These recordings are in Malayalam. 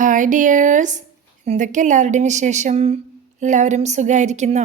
ഹായ് ഡിയേഴ്സ് എന്തൊക്കെ എല്ലാവരുടെയും വിശേഷം? എല്ലാവരും സുഖമായിരിക്കുന്നോ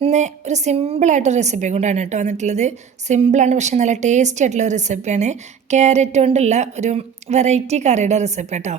ഇന്ന് ഒരു സിമ്പിളായിട്ട് റെസിപ്പി കൊണ്ടാണ് കേട്ടോ വന്നിട്ടുള്ളത്. സിമ്പിളാണ് പക്ഷേ നല്ല ടേസ്റ്റി ആയിട്ടുള്ള റെസിപ്പിയാണ് ക്യാരറ്റ് കൊണ്ടുള്ള ഒരു വെറൈറ്റി കറിയുടെ റെസിപ്പി കേട്ടോ.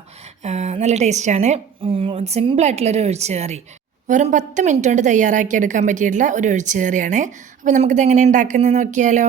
നല്ല ടേസ്റ്റാണ് സിമ്പിളായിട്ടുള്ളൊരു ഒഴിച്ച് കറി. വെറും പത്ത് മിനിറ്റ് കൊണ്ട് തയ്യാറാക്കി എടുക്കാൻ പറ്റിയിട്ടുള്ള ഒരു ഒഴിച്ച് കറിയാണ്. അപ്പോൾ നമുക്കിത് എങ്ങനെ ഉണ്ടാക്കുന്നത് നോക്കിയാലോ.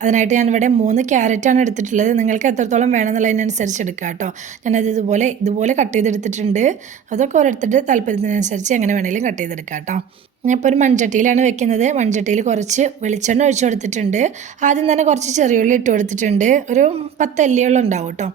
അതിനായിട്ട് ഇവിടെ മൂന്ന് ക്യാരറ്റാണ് എടുത്തിട്ടുള്ളത്. നിങ്ങൾക്ക് എത്രത്തോളം വേണമെന്നുള്ളതിനനുസരിച്ച് എടുക്കുക കേട്ടോ. ഞാനത് ഇതുപോലെ ഇതുപോലെ കട്ട് ചെയ്തെടുത്തിട്ടുണ്ട്. അതൊക്കെ ഓരോരുത്തരുടെ താല്പര്യത്തിനനുസരിച്ച് എങ്ങനെ വേണമെങ്കിലും കട്ട് ചെയ്തെടുക്കാം കേട്ടോ. ഞാനിപ്പോൾ ഒരു മൺചട്ടിയിലാണ് വെക്കുന്നത്. മൺചട്ടിയിൽ കുറച്ച് വെളിച്ചെണ്ണ ഒഴിച്ചു കൊടുത്തിട്ടുണ്ട്. ആദ്യം തന്നെ കുറച്ച് ചെറിയുള്ളി ഇട്ട് കൊടുത്തിട്ടുണ്ട്. ഒരു പത്ത് അല്ലിയോളം ഉണ്ടാവും കേട്ടോ.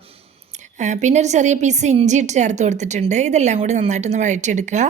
പിന്നെ ഒരു ചെറിയ പീസ് ഇഞ്ചി ഇട്ട് ചേർത്ത് കൊടുത്തിട്ടുണ്ട്. ഇതെല്ലാം കൂടി നന്നായിട്ടൊന്ന് വഴറ്റിയെടുക്കുക.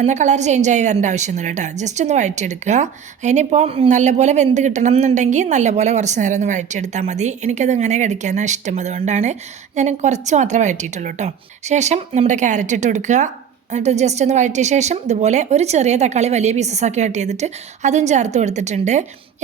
എന്നാൽ കളർ ചേഞ്ച് ആയി വരേണ്ട ആവശ്യമൊന്നുമില്ല കേട്ടോ. ജസ്റ്റ് ഒന്ന് വഴറ്റിയെടുക്കുക. അതിനിപ്പോൾ നല്ലപോലെ വെന്ത് കിട്ടണം എന്നുണ്ടെങ്കിൽ നല്ലപോലെ കുറച്ച് നേരം ഒന്ന് വഴറ്റിയെടുത്താൽ മതി. എനിക്കത് അങ്ങനെ കടിക്കാനാണ് ഇഷ്ടം. അതുകൊണ്ടാണ് ഞാൻ കുറച്ച് മാത്രമേ വഴറ്റിയിട്ടുള്ളൂ കേട്ടോ. ശേഷം നമ്മുടെ ക്യാരറ്റ് ഇട്ട് കൊടുക്കുക. എന്നിട്ട് ജസ്റ്റ് ഒന്ന് വഴറ്റിയ ശേഷം ഇതുപോലെ ഒരു ചെറിയ തക്കാളി വലിയ പീസസ് ആക്കി കട്ട് ചെയ്തിട്ട് അതും ചേർത്ത് കൊടുത്തിട്ടുണ്ട്.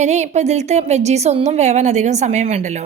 ഇനി ഇപ്പോൾ ഇതിലത്തെ വെജീസ് ഒന്നും വേവാൻ അധികം സമയം വേണ്ടല്ലോ.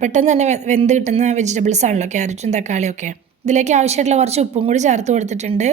പെട്ടെന്ന് തന്നെ വെന്ത് കിട്ടുന്ന വെജിറ്റബിൾസ് ആണല്ലോ ക്യാരറ്റും തക്കാളിയും ഒക്കെ. ഇതിലേക്ക് ആവശ്യമായിട്ടുള്ള കുറച്ച് ഉപ്പും കൂടി ചേർത്ത് കൊടുത്തിട്ടുണ്ട്.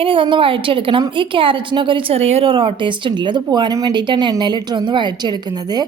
ഇനി ഇതൊന്ന് വഴറ്റിയെടുക്കണം. ഈ ക്യാരറ്റിനൊക്കെ ഒരു ചെറിയൊരു റോ ടേസ്റ്റ് ഉണ്ടല്ലോ അത് പോകാനും വേണ്ടിയിട്ടാണ് എണ്ണയിലിട്ട് ഒന്ന് വഴറ്റിയെടുക്കുന്നത്.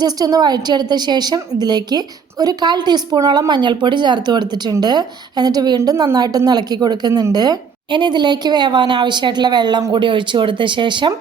ജസ്റ്റ് ഒന്ന് വഴറ്റിയെടുത്ത ശേഷം ഇതിലേക്ക് ഒരു കാൽ ടീസ്പൂണോളം മഞ്ഞൾപ്പൊടി ചേർത്ത് കൊടുത്തിട്ടുണ്ട്. എന്നിട്ട് വീണ്ടും നന്നായിട്ടൊന്ന് ഇളക്കി കൊടുക്കുന്നുണ്ട്. ഇനി ഇതിലേക്ക് വേവാൻ ആവശ്യമായിട്ടുള്ള വെള്ളം കൂടി ഒഴിച്ചു കൊടുത്ത ശേഷം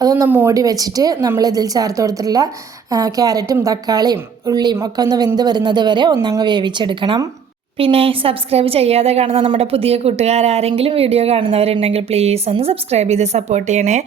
അതൊന്ന് മൂടി വെച്ചിട്ട് നമ്മൾ ഇതിൽ ചേർത്ത് കൊടുത്തിട്ടുള്ള ക്യാരറ്റും തക്കാളിയും ഉള്ളിയും ഒക്കെ ഒന്ന് വെന്ത് വരുന്നത് വരെ ഒന്നങ്ങ് വേവിച്ചെടുക്കണം. പിന്നെ സബ്സ്ക്രൈബ് ചെയ്യാതെ കാണുന്ന നമ്മുടെ പുതിയ കൂട്ടുകാരാരെങ്കിലും വീഡിയോ കാണുന്നവരുണ്ടെങ്കിൽ പ്ലീസ് ഒന്ന് സബ്സ്ക്രൈബ് ചെയ്ത് സപ്പോർട്ട് ചെയ്യണേ.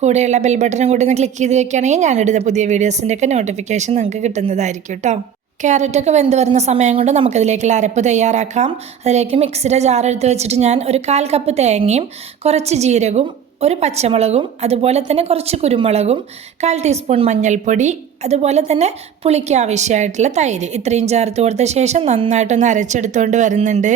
കൂടെയുള്ള ബെൽ ബട്ടണും കൂടി ഒന്ന് ക്ലിക്ക് ചെയ്ത് വെക്കുകയാണെങ്കിൽ ഞാനിടുന്ന പുതിയ വീഡിയോസിന്റെയൊക്കെ നോട്ടിഫിക്കേഷൻ നിങ്ങൾക്ക് കിട്ടുന്നതായിരിക്കും കേട്ടോ ക്യാരറ്റൊക്കെ വെന്ത് വരുന്ന സമയം കൊണ്ട് നമുക്കതിലേക്ക് അരപ്പ് തയ്യാറാക്കാം. അതിലേക്ക് മിക്സിയുടെ ജാർ എടുത്ത് വെച്ചിട്ട് ഞാൻ ഒരു കാൽ കപ്പ് തേങ്ങയും കുറച്ച് ജീരകവും ഒരു പച്ചമുളകും അതുപോലെ തന്നെ കുറച്ച് കുരുമുളകും കാൽ ടീസ്പൂൺ മഞ്ഞൾപ്പൊടി അതുപോലെ തന്നെ പുളിക്ക് ആവശ്യമായിട്ടുള്ള തൈര്. ഇത്രയും ചേർത്ത് കൊടുത്ത ശേഷം നന്നായിട്ടൊന്ന് അരച്ചെടുത്തുകൊണ്ട് വരുന്നുണ്ട്.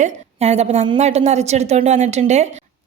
ഞാനിതപ്പോൾ നന്നായിട്ടൊന്ന് അരച്ചെടുത്തുകൊണ്ട് വന്നിട്ടുണ്ട്.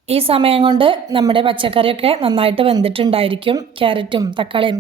ഈ സമയം കൊണ്ട് നമ്മുടെ പച്ചക്കറിയൊക്കെ നന്നായിട്ട് വെന്തിട്ടുണ്ടായിരിക്കും. ക്യാരറ്റും തക്കാളിയും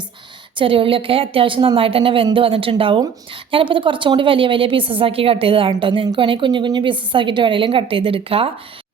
ചെറിയ ഉള്ളിയൊക്കെ അത്യാവശ്യം നന്നായിട്ട് തന്നെ വെന്ത് വന്നിട്ടുണ്ടാവും. ഞാനിപ്പോൾ ഇത് കുറച്ചും കൂടി വലിയ വലിയ പീസസ് ആക്കി കട്ട് ചെയ്തതാണ് കേട്ടോ നിങ്ങൾക്ക് വേണമെങ്കിൽ കുഞ്ഞു കുഞ്ഞു പീസസ് ആക്കിയിട്ട് വേണമെങ്കിലും കട്ട് ചെയ്തെടുക്കുക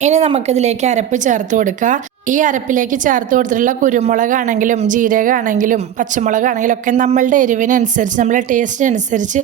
ഇനി നമുക്കിതിലേക്ക് അരപ്പ് ചേർത്ത് കൊടുക്കുക ഈ അരപ്പിലേക്ക് ചേർത്ത് കൊടുത്തിട്ടുള്ള കുരുമുളകാണെങ്കിലും ജീരകമാണെങ്കിലും പച്ചമുളകാണെങ്കിലും ഒക്കെ നമ്മളുടെ എരിവിനനുസരിച്ച് നമ്മളുടെ ടേസ്റ്റിനനുസരിച്ച്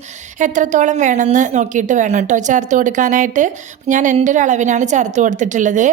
എത്രത്തോളം വേണമെന്ന് നോക്കിയിട്ട് വേണം കേട്ടോ ചേർത്ത് കൊടുക്കാനായിട്ട് ഞാൻ എന്റെ ഒരു അളവിനാണ് ചേർത്ത് കൊടുത്തിട്ടുള്ളത്.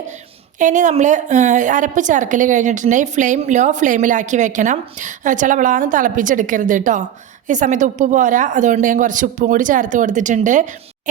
ഇനി നമ്മൾ അരപ്പ് ചേർക്കൽ കഴിഞ്ഞിട്ടുണ്ടെങ്കിൽ ഫ്ലെയിം ലോ ഫ്ലെയിമിലാക്കി വെക്കണം. ചിലവളാന്ന് തിളപ്പിച്ചെടുക്കരുത് കേട്ടോ ഈ സമയത്ത് ഉപ്പ് പോരാ അതുകൊണ്ട് ഞാൻ കുറച്ച് ഉപ്പും കൂടി ചേർത്ത് കൊടുത്തിട്ടുണ്ട്.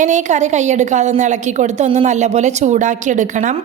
ഇനി ഈ കറി കൈയെടുക്കാതെ ഒന്ന് ഇളക്കി കൊടുത്ത് ഒന്ന് നല്ലപോലെ ചൂടാക്കി എടുക്കണം.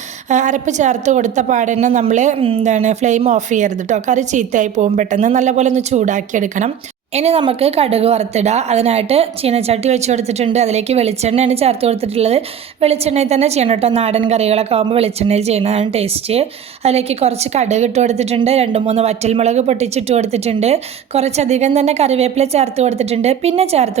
അരപ്പ് ചേർത്ത് കൊടുത്ത പാടന്നെ നമ്മൾ എന്താണ് ഫ്ലെയിം ഓഫ് ചെയ്യരുത് കേട്ടോ കറി ചീത്തയായി പോകും പെട്ടെന്ന്. നല്ലപോലെ ഒന്ന് ചൂടാക്കി എടുക്കണം. ഇനി നമുക്ക് കടുക് വറുത്തിടുക അതിനായിട്ട് ചീനച്ചട്ടി വെച്ച് കൊടുത്തിട്ടുണ്ട്. അതിലേക്ക് വെളിച്ചെണ്ണയാണ് ചേർത്ത് കൊടുത്തിട്ടുള്ളത്. വെളിച്ചെണ്ണയിൽ തന്നെ ചെയ്യണം കേട്ടോ. നാടൻ കറികളൊക്കെ ആകുമ്പോൾ വെളിച്ചെണ്ണയിൽ ചെയ്യുന്നതാണ് ടേസ്റ്റ്. അതിലേക്ക് കുറച്ച് കടുക് ഇട്ട് കൊടുത്തിട്ടുണ്ട്. രണ്ട് മൂന്ന് വറ്റൽമുളക് പൊട്ടിച്ചിട്ട് കൊടുത്തിട്ടുണ്ട്. കുറച്ചധികം തന്നെ കറിവേപ്പില ചേർത്ത് കൊടുത്തിട്ടുണ്ട്. പിന്നെ ചേർത്ത്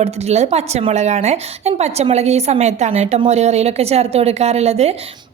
കൊടുത്തിട്ടുള്ളത് പച്ചമുളകാണ്. ഞാൻ പച്ചമുളക് ഈ സമയത്താണ് കേട്ടോ കറിയിലൊക്കെ ചേർത്ത് കൊടുക്കാറുള്ളത്.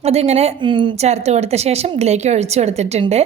അതിങ്ങനെ ചേർത്ത് കൊടുത്ത ശേഷം ഇതിലേക്ക് ഒഴിച്ചു കൊടുത്തിട്ടുണ്ട്.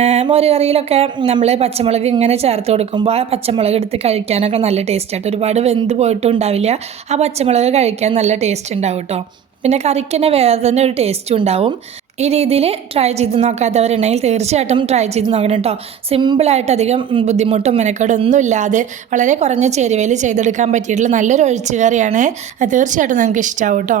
കറിയിലൊക്കെ നമ്മൾ പച്ചമുളക് ഇങ്ങനെ ചേർത്ത് കൊടുക്കുമ്പോൾ ആ പച്ചമുളക് എടുത്ത് കഴിക്കാനൊക്കെ നല്ല ടേസ്റ്റായിട്ട് ഒരുപാട് വെന്ത് പോയിട്ടും ഉണ്ടാവില്ല ആ പച്ചമുളക് കഴിക്കാൻ നല്ല ടേസ്റ്റ് ഉണ്ടാവും കേട്ടോ പിന്നെ കറിക്ക് തന്നെ വേറെ തന്നെ ഒരു ടേസ്റ്റും ഉണ്ടാവും. ഈ രീതിയിൽ ട്രൈ ചെയ്ത് നോക്കാത്തവരുണ്ടെങ്കിൽ തീർച്ചയായിട്ടും ട്രൈ ചെയ്ത് നോക്കണം കേട്ടോ സിമ്പിളായിട്ട് അധികം ബുദ്ധിമുട്ടും മെനക്കേടൊന്നും ഇല്ലാതെ വളരെ കുറഞ്ഞ ചേരുവയിൽ ചെയ്തെടുക്കാൻ പറ്റിയിട്ടുള്ള നല്ലൊരു ഒഴിച്ചുകറിയാണ് തീർച്ചയായിട്ടും നിങ്ങൾക്ക് ഇഷ്ടമാവും കേട്ടോ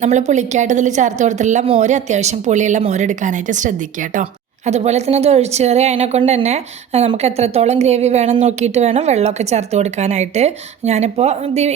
നമ്മൾ പുളിക്കായിട്ട് ഇതിൽ ചേർത്ത് കൊടുത്തിട്ടുള്ള മോര് അത്യാവശ്യം പുളിയുള്ള മോര് എടുക്കാനായിട്ട് ശ്രദ്ധിക്കുക കേട്ടോ അതുപോലെ തന്നെ അത് ഒഴിച്ചേറി അതിനെ കൊണ്ട് തന്നെ നമുക്ക് എത്രത്തോളം ഗ്രേവി വേണം നോക്കിയിട്ട് വേണം വെള്ളമൊക്കെ ചേർത്ത് കൊടുക്കാനായിട്ട്. ഞാനിപ്പോൾ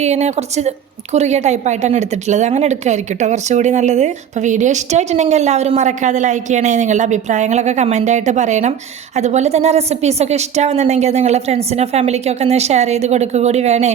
ഇങ്ങനെ കുറച്ച് കുറുകിയ ടൈപ്പായിട്ടാണ് എടുത്തിട്ടുള്ളത്. അങ്ങനെ എടുക്കുമായിരിക്കും കേട്ടോ കുറച്ചുകൂടി നല്ലത്. അപ്പോൾ വീഡിയോ ഇഷ്ടമായിട്ടുണ്ടെങ്കിൽ എല്ലാവരും മറക്കാതെ ലൈക്ക് ചെയ്യണേ നിങ്ങളുടെ അഭിപ്രായങ്ങളൊക്കെ കമന്റായിട്ട് പറയണം. അതുപോലെ തന്നെ റെസിപ്പീസൊക്കെ ഇഷ്ടമാവുന്നുണ്ടെങ്കിൽ നിങ്ങളുടെ ഫ്രണ്ട്സിനോ ഫാമിലിക്കൊക്കെ ഒന്ന് ഷെയർ ചെയ്ത് കൊടുക്കുക കൂടി വേണേ.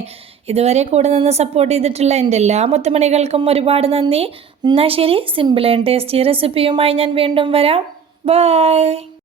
ഇതുവരെ കൂടെ നിന്ന് സപ്പോർട്ട് ചെയ്തിട്ടുള്ള എന്റെ എല്ലാ മുത്തുമണികൾക്കും ഒരുപാട് നന്ദി. എന്നാൽ ശരി സിമ്പിൾ ആൻഡ് ടേസ്റ്റി റെസിപ്പിയുമായി ഞാൻ വീണ്ടും വരാം. Bye!